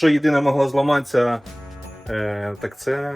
що єдине могло зламатися, е, так це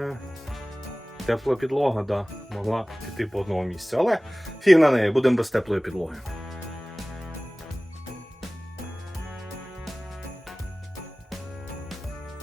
тепла підлога, да, могла піти по одному місцю. Але фіг на неї, будемо без теплої підлоги.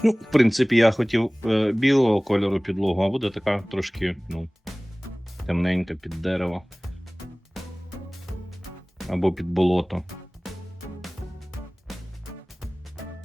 Ну, в принципі, я хотів е, білого кольору підлогу, а буде така трошки, ну, темненька під дерево. Або під болото.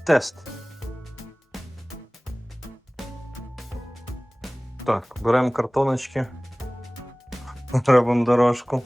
Тест. Так, беремо картоночки. Робимо дорожку.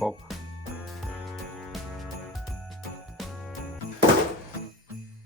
Оп.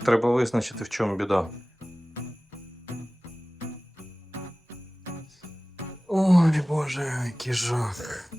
Треба визначити, в чому біда. Ой, боже, який жах.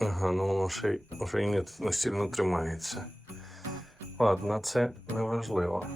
Ага, ну воно ще, й- вже і не настільно тримається. Ладно, це не важливо.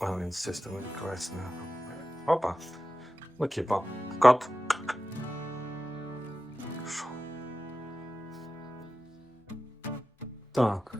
А він систем відкривається не. Опа. Ну, типа, кат. Так.